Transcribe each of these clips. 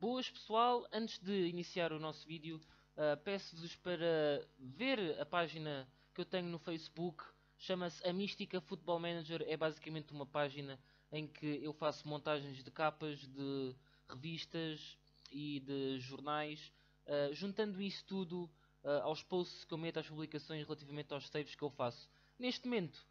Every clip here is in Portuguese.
Boas pessoal, antes de iniciar o nosso vídeo, uh, peço-vos para ver a página que eu tenho no Facebook, chama-se A Mística Football Manager, é basicamente uma página em que eu faço montagens de capas de revistas e de jornais, uh, juntando isso tudo uh, aos posts que eu meto, às publicações relativamente aos saves que eu faço. Neste momento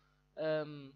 um,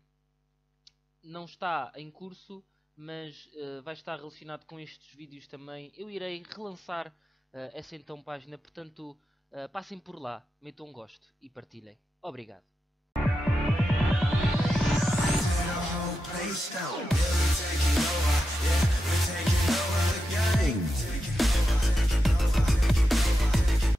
não está em curso, mas uh, vai estar relacionado com estes vídeos também. Eu irei relançar uh, essa então página, portanto uh, passem por lá, metam um gosto e partilhem. Obrigado.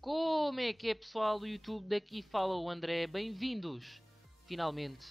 Como é que é pessoal do YouTube? Daqui fala o André, bem-vindos finalmente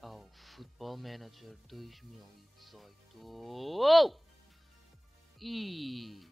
ao Football Manager 2018. Oh! E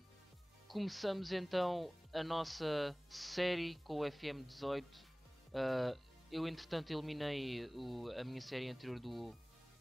começamos então a nossa série com o FM18. Uh, eu entretanto eliminei o, a minha série anterior do,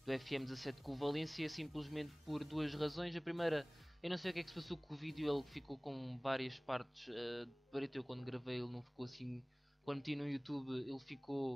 do FM17 com o Valência simplesmente por duas razões. A primeira, eu não sei o que é que se passou com o vídeo, ele ficou com várias partes. Uh, para eu quando gravei ele não ficou assim. Quando meti no YouTube ele ficou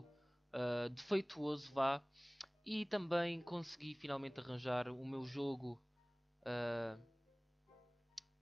uh, defeituoso vá e também consegui finalmente arranjar o meu jogo uh,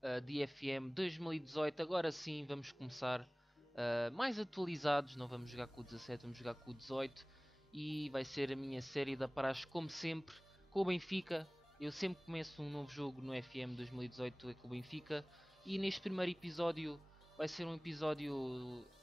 uh, de FM 2018 agora sim vamos começar uh, mais atualizados. Não vamos jogar com o 17 vamos jogar com o 18 e vai ser a minha série da praxe como sempre com o Benfica. Eu sempre começo um novo jogo no FM 2018 é com o Benfica. E neste primeiro episódio vai ser um episódio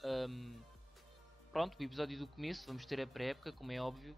um, pronto, o episódio do começo, vamos ter a pré-época, como é óbvio,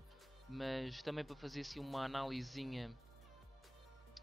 mas também para fazer assim uma análisinha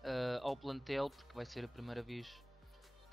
uh, ao plantel, porque vai ser a primeira vez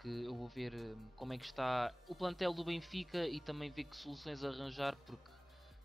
que eu vou ver uh, como é que está o plantel do Benfica e também ver que soluções arranjar, porque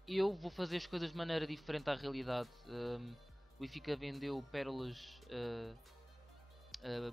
eu vou fazer as coisas de maneira diferente à realidade. Um, o Benfica vendeu pérolas uh,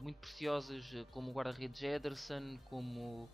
muito preciosas, como o guarda-redes Ederson, como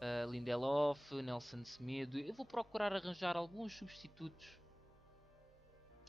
uh, Lindelof, Nelson Semedo. Eu vou procurar arranjar alguns substitutos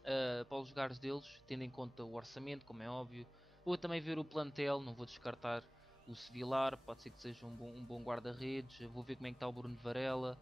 uh, para os lugares deles, tendo em conta o orçamento, como é óbvio. Vou também ver o plantel, não vou descartar o Sevilar, pode ser que seja um bom, um bom guarda-redes. Vou ver como é que está o Bruno Varela.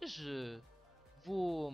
mas uh, vou,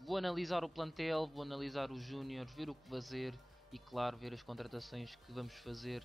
vou analisar o plantel, vou analisar os júniores, ver o que fazer e, claro, ver as contratações que vamos fazer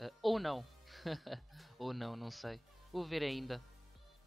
uh, ou não Ou não, não sei. Vou ver ainda.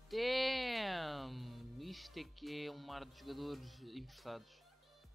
Damn! Isto é que é um mar de jogadores emprestados.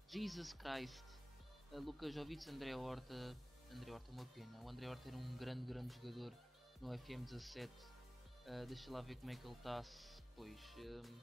Jesus Christ. A Lucas Jovic, André Horta. André Horta é uma pena. O André Horta era um grande, grande jogador no FM17. Uh, deixa lá ver como é que ele está. Pois. Um,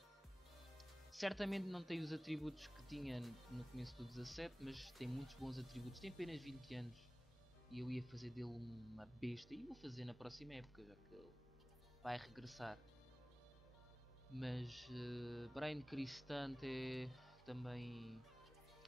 certamente não tem os atributos que tinha no começo do 17, mas tem muitos bons atributos. Tem apenas 20 anos e eu ia fazer dele uma besta e vou fazer na próxima época já que ele vai regressar mas uh, Brian Cristante também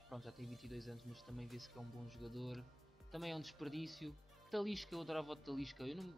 pronto já tem 22 anos mas também vê-se que é um bom jogador. Também é um desperdício. Talisca eu adorava o Talisca. Eu não,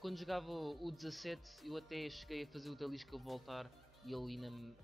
quando jogava o 17 eu até cheguei a fazer o Talisca voltar e ele ainda, um,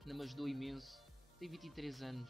ainda me ajudou imenso. Tem 23 anos.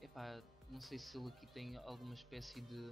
Epá, não sei se ele aqui tem alguma espécie de.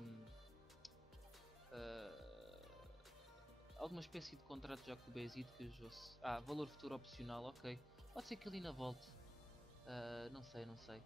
Uh, alguma espécie de contrato já com o Besiktas. Ah, valor futuro opcional, ok. Pode ser que ele ainda volte. Uh, não sei, não sei.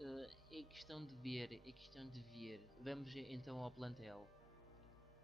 Uh, é questão de ver, é questão de ver. Vamos então ao plantel.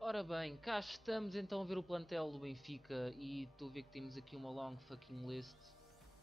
Ora bem, cá estamos então a ver o plantel do Benfica e estou a ver que temos aqui uma long fucking list.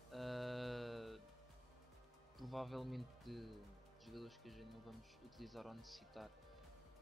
Uh, provavelmente de jogadores que a gente não vamos utilizar ou necessitar.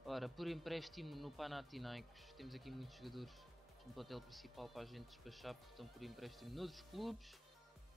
Ora, por empréstimo no Panathinaikos, temos aqui muitos jogadores no plantel principal para a gente despachar, porque estão por empréstimo nos clubes.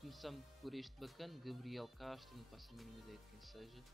Começamos por este bacana, Gabriel Castro, não faço a mínima ideia de quem seja.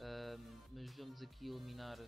Um, mas vamos aqui eliminar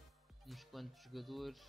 uns quantos jogadores.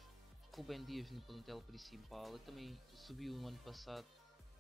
Rubem Dias no plantel principal, também subiu no ano passado,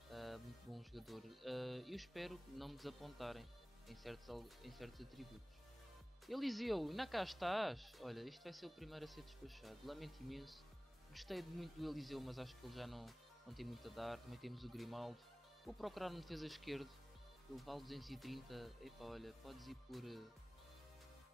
uh, muito bom jogador. Uh, eu espero não me desapontarem em certos, em certos atributos. Eliseu, ainda cá estás? Olha, isto vai ser o primeiro a ser despachado. Lamento imenso. Gostei muito do Eliseu, mas acho que ele já não, não tem muito a dar. Também temos o Grimaldo. Vou procurar um defesa esquerdo. Ele vale 230. Epa, olha, podes ir por, uh,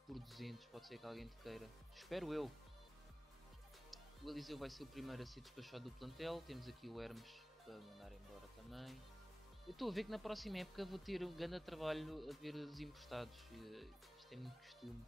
por 200. Pode ser que alguém te queira. Espero eu. o Eliseu vai ser o primeiro a ser despachado do plantel. Temos aqui o Hermes para mandar embora também. Eu estou a ver que na próxima época vou ter um grande trabalho a ver os emprestados. Uh, isto é muito costume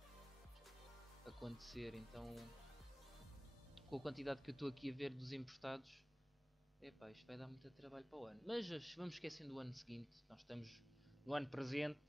acontecer, então com a quantidade que eu estou aqui a ver dos emprestados, epá, isto vai dar muito trabalho para o ano. Mas vamos esquecendo o ano seguinte, nós estamos no ano presente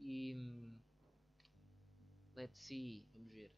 e hum, let's see, vamos ver.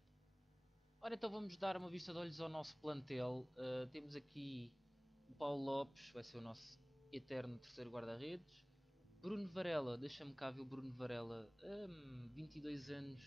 Ora então vamos dar uma vista de olhos ao nosso plantel. Uh, temos aqui o Paulo Lopes, vai ser o nosso eterno terceiro guarda-redes. Bruno Varela, deixa-me cá ver o Bruno Varela, um, 22 anos,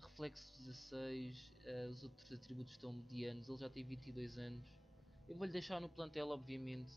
reflexo 16, uh, os outros atributos estão medianos, ele já tem 22 anos. Eu vou-lhe deixar no plantel, obviamente,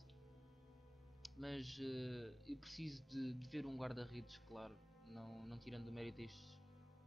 mas uh, eu preciso de, de ver um guarda-redes, claro, não, não tirando o mérito destes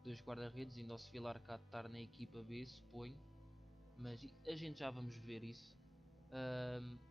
dois guarda-redes, ainda o Sevilar cá estar na equipa B, suponho, mas a gente já vamos ver isso.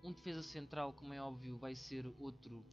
Um defesa central, como é óbvio, vai ser outro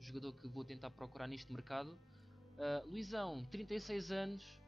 jogador que vou tentar procurar neste mercado. Uh, Luizão, 36 anos,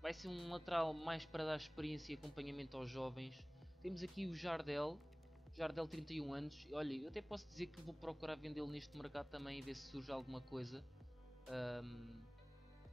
vai ser um lateral mais para dar experiência e acompanhamento aos jovens. Temos aqui o Jardel, Jardel 31 anos. Olha, eu até posso dizer que vou procurar vendê-lo neste mercado também e ver se surge alguma coisa.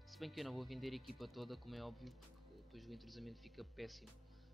Se bem que eu não vou vender a equipa toda, como é óbvio, porque depois o entrosamento fica péssimo.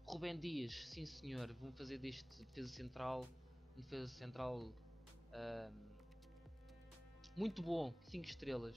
Rubem Dias, sim senhor, vamos fazer deste defesa central, defesa central um, muito bom, 5 estrelas.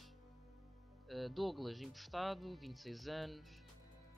Uh, Douglas, emprestado, 26 anos,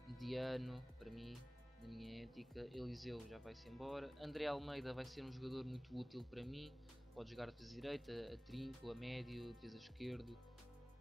mediano, para mim, na minha ética. Eliseu já vai-se embora. André Almeida vai ser um jogador muito útil para mim. Pode jogar defesa direita, a trinco, a médio, defesa esquerdo.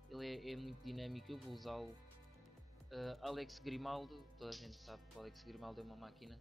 Ele é, é muito dinâmico, eu vou usá-lo Uh, Alex Grimaldo, toda a gente sabe que o Alex Grimaldo é uma máquina.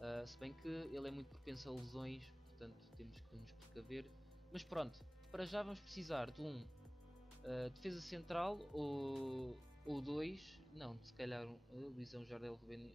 Uh, se bem que ele é muito propenso a lesões, portanto temos que nos precaver. Mas pronto, para já vamos precisar de um uh, defesa central ou, ou dois. Não, se calhar um uh, Luizão Jardel Rubén.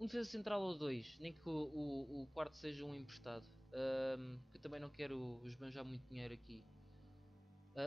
Um defesa central ou dois, nem que o, o, o quarto seja um emprestado. Uh, que eu também não quero esbanjar muito dinheiro aqui.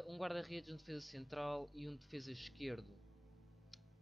um guarda-redes, um defesa central e um defesa esquerdo.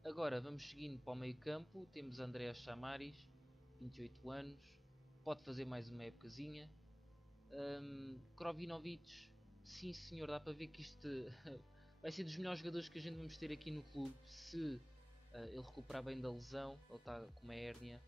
Agora vamos seguindo para o meio campo. Temos André Chamaris, 28 anos. Pode fazer mais uma épocazinha. Um, Krovinovic, sim senhor, dá para ver que isto vai ser dos melhores jogadores que a gente vamos ter aqui no clube. Se uh, ele recuperar bem da lesão, ele está com uma hérnia.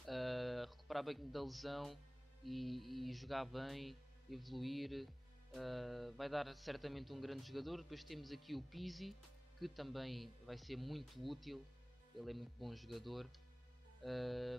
Uh, recuperar bem da lesão e, e jogar bem, evoluir. Uh, vai dar certamente um grande jogador. Depois temos aqui o Pizzi que também vai ser muito útil. Ele é muito bom jogador.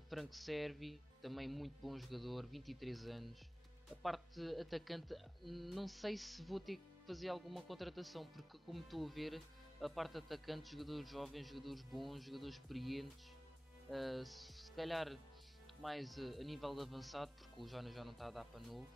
Franco Servi, também muito bom jogador, 23 anos. A parte atacante, não sei se vou ter que fazer alguma contratação, porque como estou a ver, a parte atacante, jogadores jovens, jogadores bons, jogadores experientes, uh, se calhar mais uh, a nível de avançado, porque o Jonas já não está a dar para novo,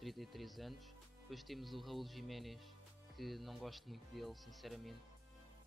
33 anos. Depois temos o Raul Jiménez, que não gosto muito dele, sinceramente.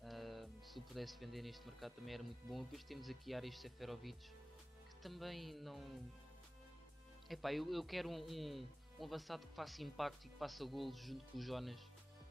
Uh, se o pudesse vender neste mercado também era muito bom. Depois temos aqui Aris Seferovic também não. Epá, eu, eu quero um, um, um, avançado que faça impacto e que faça golos junto com o Jonas.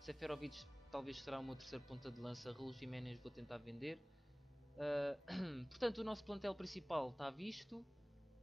Seferovic talvez será o meu terceiro ponta de lança. Raul Jiménez vou tentar vender. Uh, portanto, o nosso plantel principal está visto.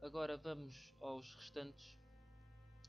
Agora vamos aos restantes.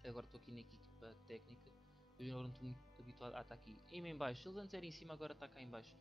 Agora estou aqui na equipa técnica. Eu não estou muito habituado. Ah, está aqui. Em baixo. Ele antes era em cima, agora está cá em baixo.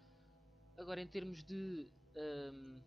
Agora, em termos de um,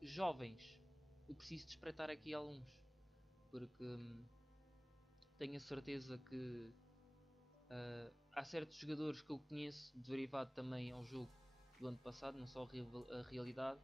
jovens, eu preciso de espreitar aqui alguns, porque um, tenho a certeza que uh, há certos jogadores que eu conheço, derivado também ao jogo do ano passado, não só a, realidade.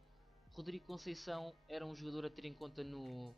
Rodrigo Conceição era um jogador a ter em conta no uh,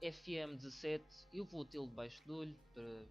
FM17. Eu vou tê-lo debaixo do olho para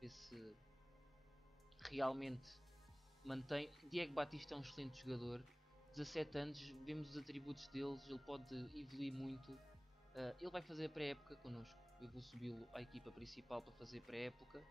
ver se realmente mantém. Diego Batista é um excelente jogador. 17 anos, vemos os atributos deles, ele pode evoluir muito. Uh, ele vai fazer pré-época connosco. Eu vou subi-lo à equipa principal para fazer pré-época.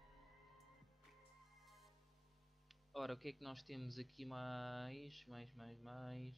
Ora, o que é que nós temos aqui mais? Mais, mais, mais.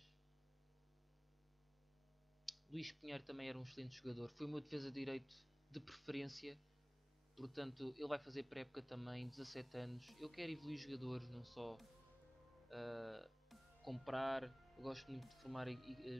Luís Pinheiro também era um excelente jogador. Foi o meu defesa de direito de preferência. Portanto, ele vai fazer pré-época também, 17 anos. Eu quero evoluir jogadores, não só uh, comprar. Eu gosto muito de formar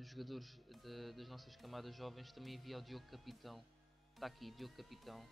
jogadores de, das nossas camadas jovens. Também havia o Diogo Capitão. Está aqui, Diogo Capitão.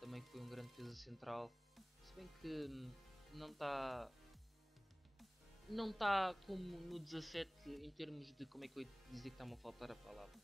Também foi um grande defesa central. Se bem que hum, não está não está como no 17 em termos de como é que eu ia dizer que está-me a faltar a palavra.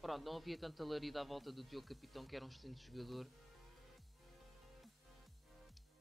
Pronto, não havia tanta larida à volta do Diogo Capitão que era um excelente jogador.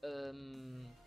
Um,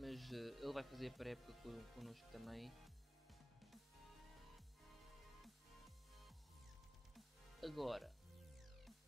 mas uh, ele vai fazer a pré-época connosco também. Agora,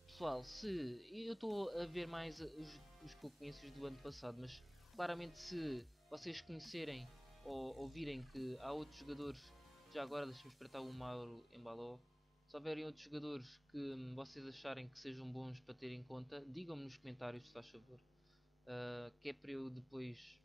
pessoal, se eu estou a ver mais os, os que eu conheço do ano passado, mas claramente se vocês conhecerem ou ouvirem que há outros jogadores, já agora deixa-me espreitar o Mauro Embaló, se houverem outros jogadores que hum, vocês acharem que sejam bons para ter em conta, digam-me nos comentários, se faz favor. Uh, que é para eu depois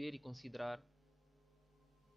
ver e considerar.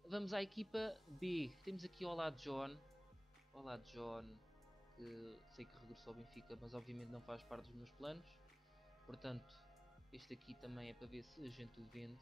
Vamos à equipa B. Temos aqui Olá John. Olá John que sei que regressou ao Benfica, mas obviamente não faz parte dos meus planos. Portanto, este aqui também é para ver se a gente o vende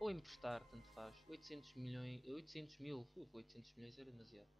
ou emprestar, tanto faz. 800 milhões, 800 mil, uf, 800 milhões era demasiado.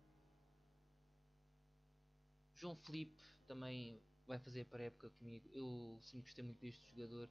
João Felipe também vai fazer para época comigo. Eu sempre gostei muito deste jogador.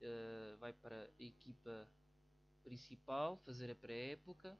Uh, vai para a equipa principal fazer a pré-época.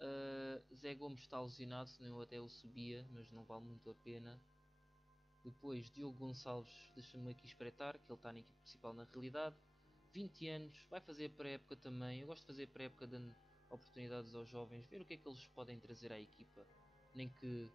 Uh, Zé Gomes está alucinado, senão eu até o subia, mas não vale muito a pena. Depois Diogo Gonçalves, deixa-me aqui espreitar, que ele está na equipe principal na realidade. 20 anos, vai fazer pré-época também. Eu gosto de fazer pré-época dando oportunidades aos jovens, ver o que é que eles podem trazer à equipa. Nem que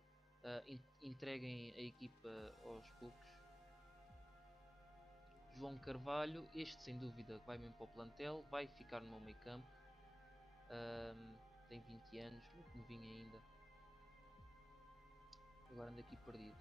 uh, entreguem a equipa aos poucos. João Carvalho, este sem dúvida vai mesmo para o plantel, vai ficar no meu meio campo tem 20 anos, muito novinho ainda. Agora ando aqui perdido.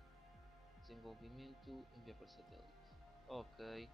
Desenvolvimento, enviar para satélite. Ok.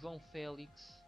João Félix.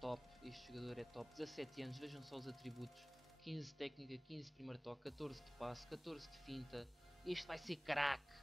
Top, este jogador é top. 17 anos, vejam só os atributos. 15 técnica, 15 primeiro toque, 14 de passe, 14 de finta. Este vai ser craque.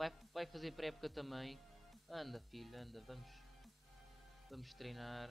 Vai, vai fazer pré-época também. Anda filho, anda, vamos. Vamos treinar.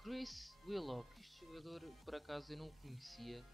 Chris Willock, este jogador por acaso eu não conhecia,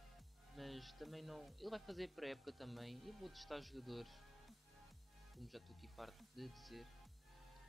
mas também não. Ele vai fazer para época também. Eu vou testar jogadores, como já estou aqui parte de dizer.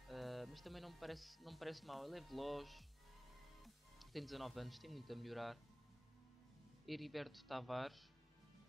Uh, mas também não me parece, não me parece mal. Ele é veloz, tem 19 anos, tem muito a melhorar. Heriberto Tavares,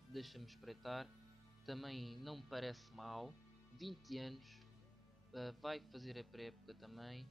deixa-me espreitar, também não me parece mal. 20 anos, uh, vai fazer a pré-época também.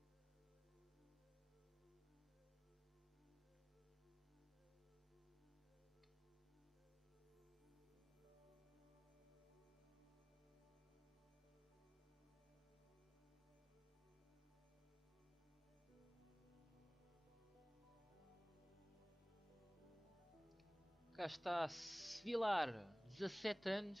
Cá está Sevilar, 17 anos.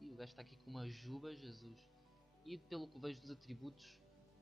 E o gajo está aqui com uma juba, Jesus. E pelo que vejo dos atributos,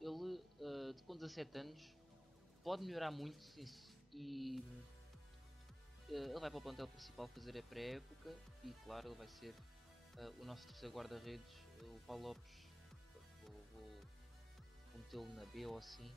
ele uh, com 17 anos pode melhorar muito e uh, ele vai para o plantel principal fazer a pré-época e claro ele vai ser uh, o nosso terceiro guarda-redes, o Paulo Lopes. Vou, vou, vou metê-lo na B ou assim.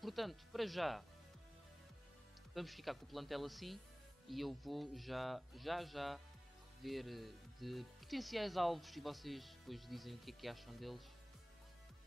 portanto, para já Vamos ficar com o plantel assim e eu vou já, já, já ver eh, de potenciais alvos e vocês depois dizem o que é que acham deles.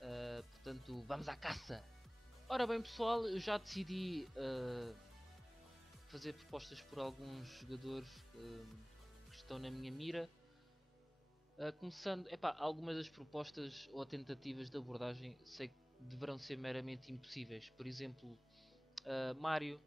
Uh, portanto, vamos à caça! Ora bem pessoal, eu já decidi uh, fazer propostas por alguns jogadores uh, que estão na minha mira. começando, epá, algumas das propostas ou tentativas de abordagem sei que deverão ser meramente impossíveis. Por exemplo, Mário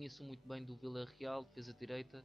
conheço muito bem do Vila Real, defesa direita.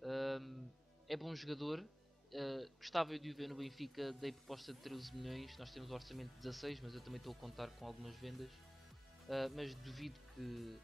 Um, é bom jogador. Uh, gostava de o ver no Benfica. Dei proposta de 13 milhões. Nós temos o orçamento de 16, mas eu também estou a contar com algumas vendas. Uh, mas duvido que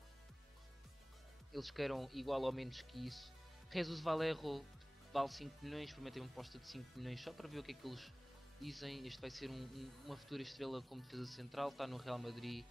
eles queiram igual ou menos que isso. Jesus Valerro vale 5 milhões, prometem uma aposta de 5 milhões só para ver o que é que eles dizem. Este vai ser um, um, uma futura estrela como defesa central, está no Real Madrid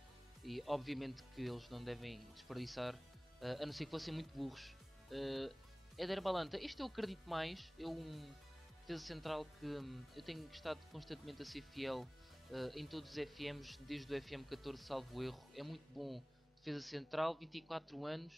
e obviamente que eles não devem desperdiçar, uh, a não ser que fossem muito burros. Uh, Éder Balanta, este eu acredito mais, é um defesa central que um, eu tenho estado constantemente a ser fiel uh, em todos os FMs, desde o FM 14 salvo erro, é muito bom defesa central, 24 anos,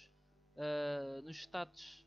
uh, nos status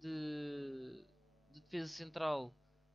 de, de defesa central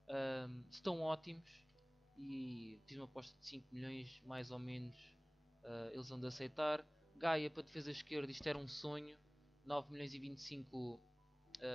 um, estão ótimos. E fiz uma aposta de 5 milhões mais ou menos eles vão de aceitar. Gaia para defesa esquerda isto era um sonho 9 milhões e 25 uh,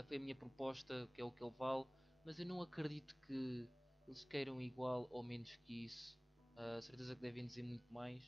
foi a minha proposta que é o que ele vale mas eu não acredito que eles queiram igual ou menos que isso uh, certeza que devem dizer muito mais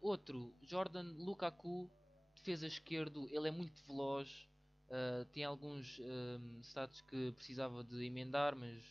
outro Jordan Lukaku defesa esquerdo ele é muito veloz Uh, tem alguns um, status que precisava de emendar, mas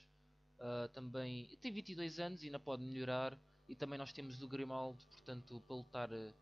uh, também tem 22 anos e ainda pode melhorar. E também nós temos o Grimaldo, portanto, para lutar uh,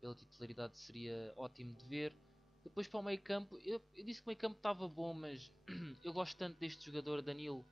pela titularidade seria ótimo de ver. Depois para o meio campo, eu, eu disse que o meio campo estava bom, mas eu gosto tanto deste jogador, Danilo.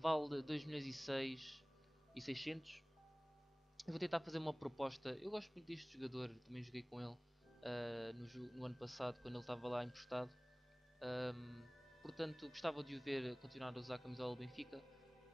vale 2 milhões e 6 e 600. Eu vou tentar fazer uma proposta. Eu gosto muito deste jogador, também joguei com ele no, no ano passado, quando ele estava lá emprestado. Um, portanto, gostava de o ver continuar a usar a camisola do Benfica.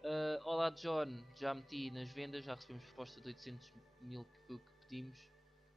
Uh, olá John, já meti nas vendas, já recebemos resposta de 800 mil que, que, pedimos.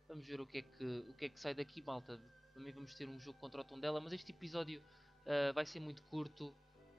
Vamos ver o que, é que, o que é que sai daqui, malta. Também vamos ter um jogo contra o Tondela, mas este episódio uh, vai ser muito curto.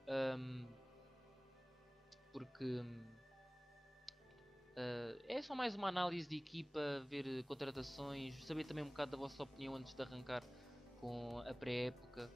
Um, porque uh, é só mais uma análise de equipa, ver contratações, saber também um bocado da vossa opinião antes de arrancar com a pré-época.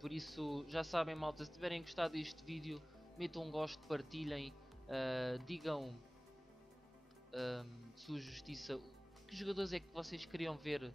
Por isso, já sabem, malta, se tiverem gostado deste vídeo, metam um gosto, partilhem, uh, digam uh, sua justiça, que jogadores é que vocês queriam ver uh,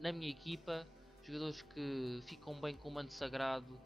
na minha equipa, jogadores que ficam bem com o manto sagrado,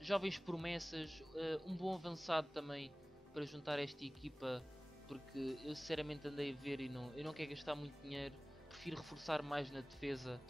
jovens promessas, uh, um bom avançado também para juntar esta equipa, porque eu sinceramente andei a ver e não, eu não quero gastar muito dinheiro, prefiro reforçar mais na defesa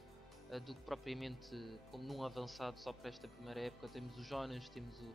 uh, do que propriamente como num avançado só para esta primeira época. Temos o Jonas, temos o.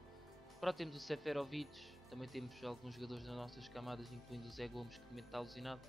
Pronto, temos o Seferovic, também temos alguns jogadores nas nossas camadas, incluindo o Zé Gomes, que também está alucinado.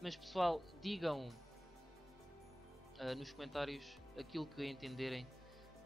Mas pessoal, digam uh, nos comentários aquilo que entenderem.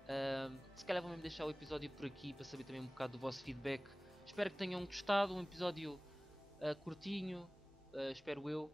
Uh, se calhar vão mesmo deixar o episódio por aqui para saber também um bocado do vosso feedback. Espero que tenham gostado, um episódio uh, curtinho, espero eu.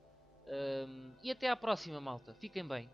e até à próxima, malta. Fiquem bem.